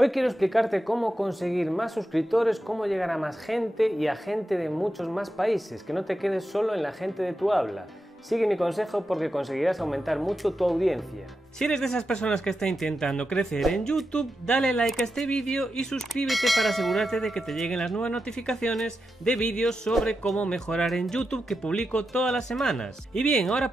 Hoy quiero explicarte cómo conseguir más suscriptores, cómo llegar a más gente y a gente de muchos más países, que no te quedes solo en la gente de tu habla. Sigue mi consejo porque conseguirás aumentar mucho tu audiencia. Si eres de esas personas que está intentando crecer en YouTube, dale like a este vídeo y suscríbete para asegurarte de que te lleguen las nuevas notificaciones de vídeos sobre cómo mejorar en YouTube que publico todas las semanas. Y bien, ahora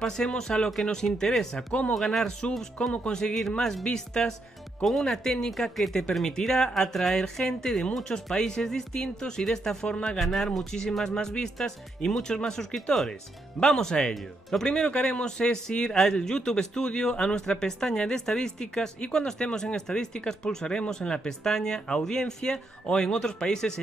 pasemos a lo que nos interesa, cómo ganar subs, cómo conseguir más vistas, con una técnica que te permitirá atraer gente de muchos países distintos y de esta forma ganar muchísimas más vistas y muchos más suscriptores. Vamos a ello. Lo primero que haremos es ir al YouTube Studio, a nuestra pestaña de estadísticas y cuando estemos en estadísticas pulsaremos en la pestaña audiencia o en otros países se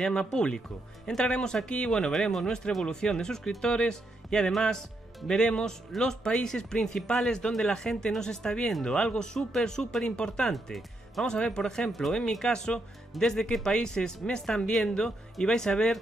llama público. Entraremos aquí y bueno, veremos nuestra evolución de suscriptores y además veremos los países principales donde la gente nos está viendo, algo súper, súper importante. Vamos a ver, por ejemplo, en mi caso, desde qué países me están viendo y vais a ver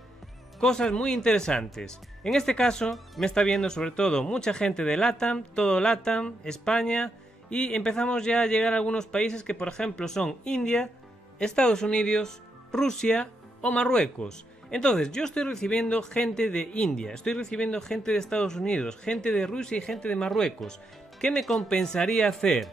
cosas muy interesantes. En este caso, me está viendo sobre todo mucha gente de LATAM, todo LATAM, España, y empezamos ya a llegar a algunos países que, por ejemplo, son India, Estados Unidos, Rusia o Marruecos. Entonces, yo estoy recibiendo gente de India, estoy recibiendo gente de Estados Unidos, gente de Rusia y gente de Marruecos. ¿Qué me compensaría hacer?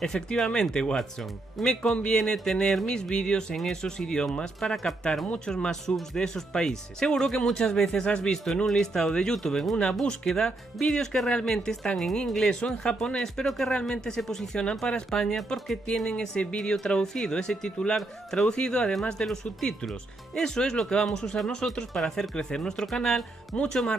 Efectivamente, Watson, me conviene tener mis vídeos en esos idiomas para captar muchos más subs de esos países. Seguro que muchas veces has visto en un listado de YouTube en una búsqueda vídeos que realmente están en inglés o en japonés, pero que realmente se posicionan para España porque tienen ese vídeo traducido, ese titular traducido además de los subtítulos. Eso es lo que vamos a usar nosotros para hacer crecer nuestro canal mucho más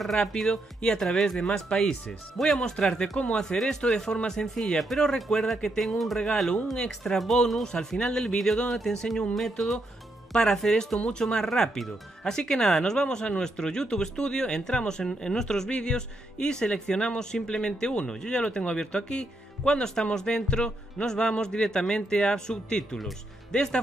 rápido y a través de más países. Voy a mostrarte cómo hacer esto de forma sencilla, pero recuerda que tengo un regalo, un extra bonus al final del vídeo donde te enseño un método para hacer esto mucho más rápido. Así que nada, nos vamos a nuestro YouTube Studio, entramos en, en, nuestros vídeos y seleccionamos simplemente uno. Yo ya lo tengo abierto aquí. Cuando estamos dentro, nos vamos directamente a subtítulos. De esta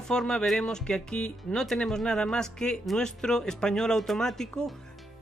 forma veremos que aquí no tenemos nada más que nuestro español automático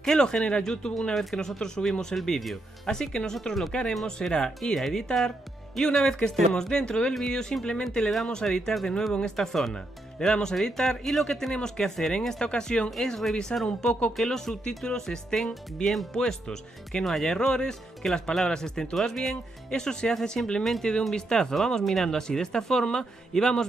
que lo genera YouTube una vez que nosotros subimos el vídeo. Así que nosotros lo que haremos será ir a editar y una vez que estemos dentro del vídeo simplemente le damos a editar de nuevo en esta zona. Le damos a editar y lo que tenemos que hacer en esta ocasión es revisar un poco que los subtítulos estén bien puestos, que no haya errores, que las palabras estén todas bien. Eso se hace simplemente de un vistazo. Vamos mirando así de esta forma y vamos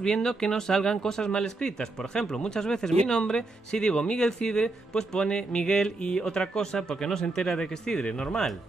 viendo que no salgan cosas mal escritas. Por ejemplo, muchas veces mi nombre, si digo Miguel Cidre, pues pone Miguel y otra cosa porque no se entera de que es Cidre, normal.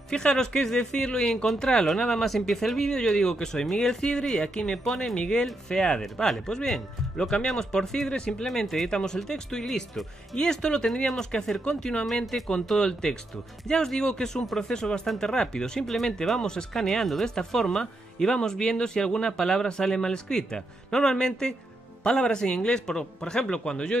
Fijaros que es decirlo y encontrarlo. Nada más empieza el vídeo, yo digo que soy Miguel Cidre y aquí me pone Miguel Feader. Vale, pues bien, lo cambiamos por Cidre, simplemente editamos el texto y listo. Y esto lo tendríamos que hacer continuamente con todo el texto. Ya os digo que es un proceso bastante rápido, simplemente vamos escaneando de esta forma y vamos viendo si alguna palabra sale mal escrita. Normalmente palabras en inglés, por, ejemplo, cuando yo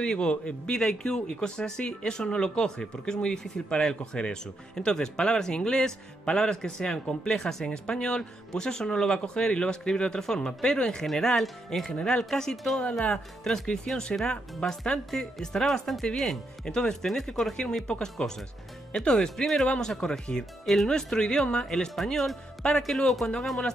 digo eh, VidIQ y cosas así, eso no lo coge, porque es muy difícil para él coger eso. Entonces, palabras en inglés, palabras que sean complejas en español, pues eso no lo va a coger y lo va a escribir de otra forma. Pero en general, en general, casi toda la transcripción será bastante, estará bastante bien. Entonces, tenéis que corregir muy pocas cosas. Entonces, primero vamos a corregir el nuestro idioma, el español, para que luego cuando hagamos las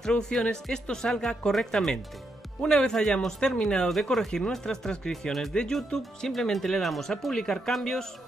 traducciones esto salga correctamente. Una vez hayamos terminado de corregir nuestras transcripciones de YouTube, simplemente le damos a publicar cambios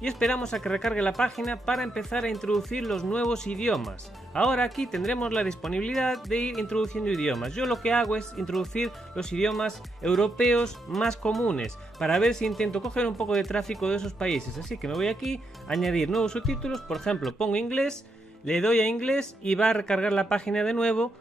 y esperamos a que recargue la página para empezar a introducir los nuevos idiomas. Ahora aquí tendremos la disponibilidad de ir introduciendo idiomas. Yo lo que hago es introducir los idiomas europeos más comunes para ver si intento coger un poco de tráfico de esos países. Así que me voy aquí, añadir nuevos subtítulos, por ejemplo pongo inglés, le doy a inglés y va a recargar la página de nuevo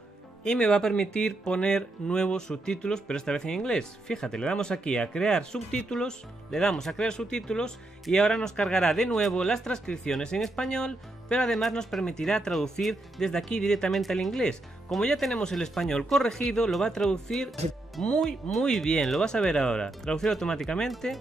y me va a permitir poner nuevos subtítulos, pero esta vez en inglés. Fíjate, le damos aquí a crear subtítulos, le damos a crear subtítulos y ahora nos cargará de nuevo las transcripciones en español, pero además nos permitirá traducir desde aquí directamente al inglés. Como ya tenemos el español corregido, lo va a traducir muy muy bien, lo vas a ver ahora. Traducir automáticamente,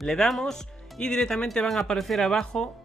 le damos y directamente van a aparecer abajo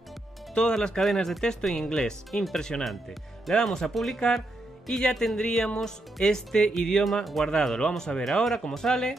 todas las cadenas de texto en inglés. Impresionante. Le damos a publicar y ya tendríamos este idioma guardado. Lo vamos a ver ahora cómo sale.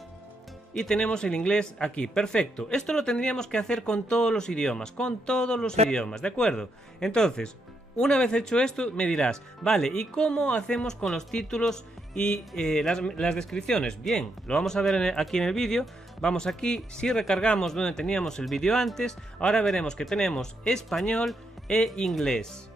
Y tenemos el inglés aquí, perfecto. Esto lo tendríamos que hacer con todos los idiomas, con todos los idiomas, ¿de acuerdo? Entonces, una vez hecho esto, me dirás, vale, ¿y cómo hacemos con los títulos y eh, las, las, descripciones. Bien, lo vamos a ver aquí en el vídeo. Vamos aquí, si recargamos donde teníamos el vídeo antes, ahora veremos que tenemos español e inglés.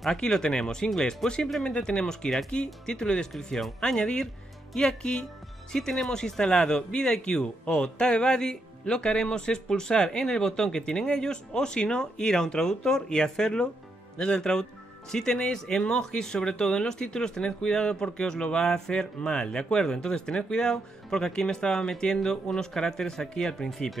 Aquí lo tenemos, inglés. Pues simplemente tenemos que ir aquí, título y descripción, añadir y aquí si tenemos instalado VidIQ o TabeBuddy, lo que haremos es pulsar en el botón que tienen ellos o si no, ir a un traductor y hacerlo desde el traductor si tenéis emojis, sobre todo en los títulos, tened cuidado porque os lo va a hacer mal, ¿de acuerdo? Entonces tened cuidado porque aquí me estaba metiendo unos caracteres aquí al principio.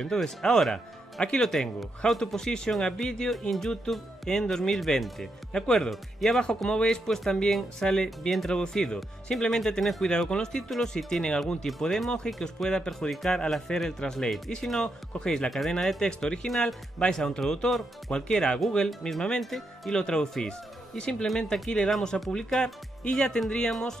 Entonces, ahora, aquí lo tengo. How to position a video in YouTube en 2020. ¿De acuerdo? Y abajo, como veis, pues también sale bien traducido. Simplemente tened cuidado con los títulos si tienen algún tipo de emoji que os pueda perjudicar al hacer el translate. Y si no, cogéis la cadena de texto original, vais a un traductor, cualquiera, a Google mismamente, y lo traducís y simplemente aquí le damos a publicar y ya tendríamos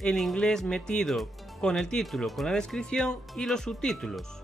el inglés metido con el título, con la descripción y los subtítulos.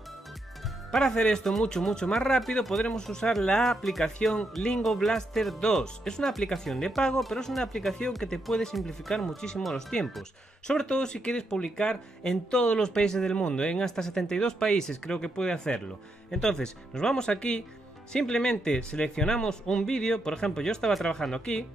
Para hacer esto mucho mucho más rápido podremos usar la aplicación Lingo Blaster 2. Es una aplicación de pago, pero es una aplicación que te puede simplificar muchísimo los tiempos. Sobre todo si quieres publicar en todos los países del mundo, en hasta 72 países creo que puede hacerlo. Entonces, nos vamos aquí, simplemente seleccionamos un vídeo, por ejemplo yo estaba trabajando aquí,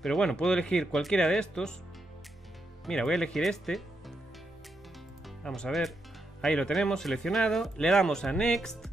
pero bueno, puedo elegir cualquiera de estos. Mira, voy a elegir este. Vamos a ver. Ahí lo tenemos seleccionado. Le damos a Next.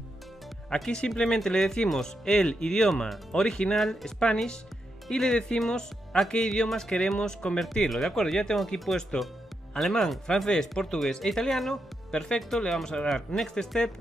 Aquí simplemente le decimos el idioma original, Spanish, y le decimos a qué idiomas queremos convertirlo. ¿De acuerdo? Ya tengo aquí puesto alemán, francés, portugués e italiano. Perfecto, le vamos a dar Next Step.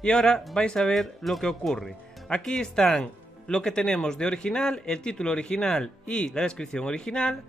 Y ahora vais a ver lo que ocurre. Aquí están lo que tenemos de original, el título original y la descripción original.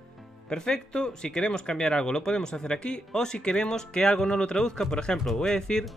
Perfecto, si queremos cambiar algo lo podemos hacer aquí o si queremos que algo no lo traduzca, por ejemplo, voy a decir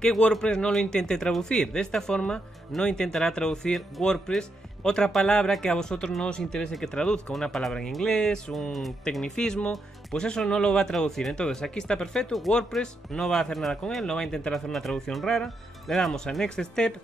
que WordPress no lo intente traducir. De esta forma no intentará traducir WordPress otra palabra que a vosotros no os interese que traduzca, una palabra en inglés, un tecnicismo, pues eso no lo va a traducir. Entonces aquí está perfecto, WordPress no va a hacer nada con él, no va a intentar hacer una traducción rara. Le damos a Next Step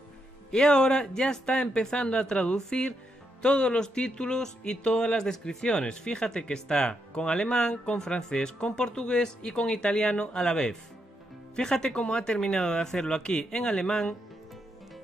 y ahora ya está empezando a traducir todos los títulos y todas las descripciones. Fíjate que está con alemán, con francés, con portugués y con italiano a la vez. Fíjate cómo ha terminado de hacerlo aquí en alemán.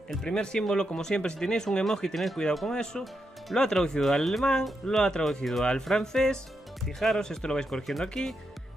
El primer símbolo, como siempre, si tenéis un emoji, tenéis cuidado con eso. Lo ha traducido al alemán, lo ha traducido al francés. Fijaros, esto lo vais corrigiendo aquí.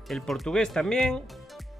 El portugués también,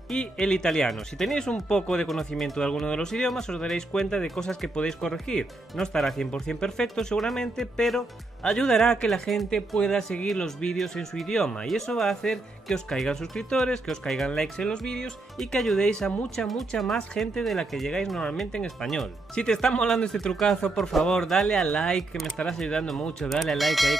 y el italiano. Si tenéis un poco de conocimiento de alguno de los idiomas, os daréis cuenta de cosas que podéis corregir. No estará 100% perfecto seguramente, pero ayudará a que la gente pueda seguir los vídeos en su idioma y eso va a hacer que os caigan suscriptores, que os caigan likes en los vídeos y que ayudéis a mucha, mucha más gente de la que llegáis normalmente en español. Si te está molando este trucazo, por favor, dale a like, que me estarás ayudando mucho, dale a like ahí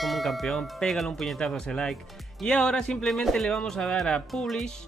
como un campeón, pégale un puñetazo a ese like. Y ahora simplemente le vamos a dar a Publish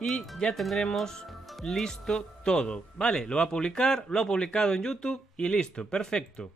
y ya tendremos listo todo. Vale, lo va a publicar, lo ha publicado en YouTube y listo, perfecto.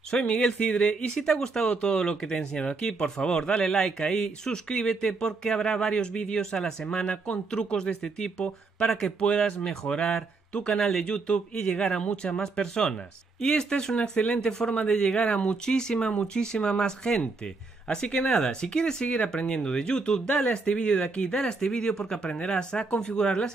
Soy Miguel Cidre y si te ha gustado todo lo que te he enseñado aquí, por favor dale like ahí, suscríbete porque habrá varios vídeos a la semana con trucos de este tipo para que puedas mejorar tu canal de YouTube y llegar a muchas más personas. Y esta es una excelente forma de llegar a muchísima, muchísima más gente. Así que nada, si quieres seguir aprendiendo de YouTube, dale a este vídeo de aquí, dale a este vídeo porque aprenderás a configurar las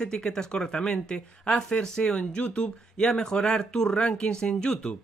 etiquetas correctamente, a hacer SEO en YouTube y a mejorar tus rankings en YouTube.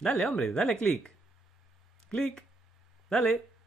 Dale, hombre, dale clic. Clic. Dale.